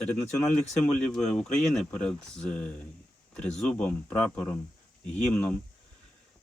Серед національних символів е, України поряд з е, тризубом, прапором, гімном.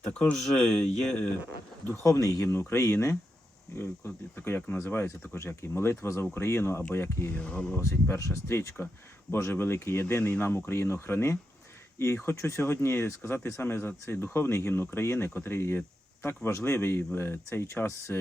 Також е, є духовний гімн України, такий, як називається, також як і молитва за Україну, або як і голосить перша стрічка Боже великий єдиний нам Україну храни. І хочу сьогодні сказати саме за цей духовний гімн України, котрий є так важливий в цей час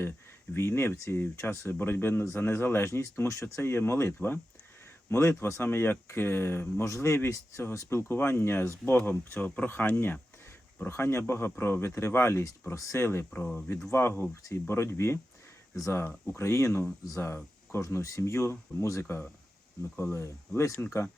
війни, в цей час боротьби за незалежність, тому що це є молитва. Молитва саме як е, можливість цього спілкування з Богом, цього прохання, прохання Бога про витривалість, про сили, про відвагу в цій боротьбі за Україну, за кожну сім'ю. Музика Миколи Лисенка,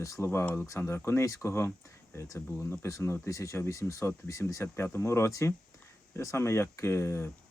е, слова Олександра Кониського. Е, Це було написано у 1885 році. Саме як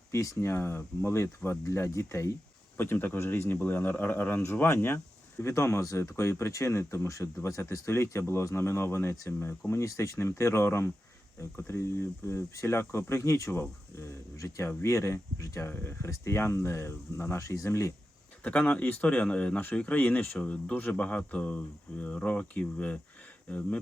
пісня молитва для дітей. Потім також різні були ар- ар- аранжування. Відомо з такої причини, тому що 20 століття було знаменоване цим е, комуністичним терором, е, котрий е, всіляко пригнічував е, життя віри, життя е, християн е, на нашій землі. Така історія е, нашої країни, що дуже багато е, років е, е, ми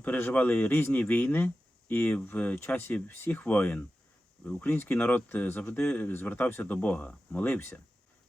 переживали різні війни, і в часі всіх воєн український народ е, завжди звертався до Бога, молився.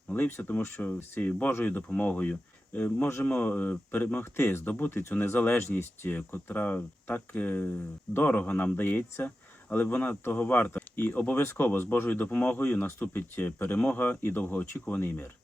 Молився, тому що з цією Божою допомогою е, можемо е, перемогти, здобути цю незалежність, е, котра так е, дорого нам дається, але вона того варта. І обов'язково з Божою допомогою наступить е, перемога і довгоочікуваний мир.